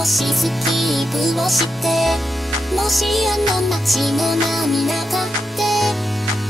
もしスキープをしてもしあの街の涙なかって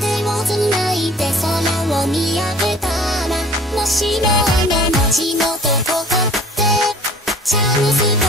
手をつないで空を見上げたらもしもあの街のどこかってチャンス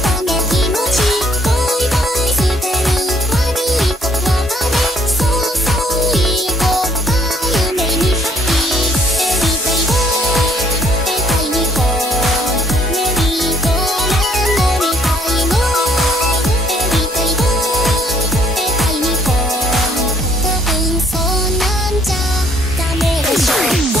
Sorry.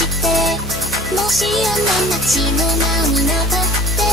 してもしあんな街の真んっで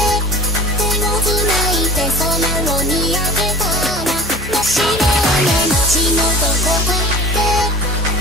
手をつないで空を見上げたらもしもの街のどこかで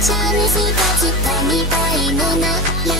チャンスがつかみたいのなら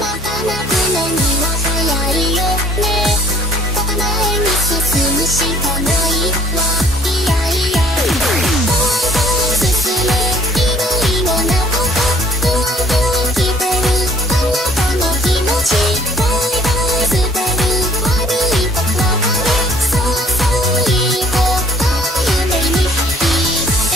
また泣くのには早いよね前に進むしかないわ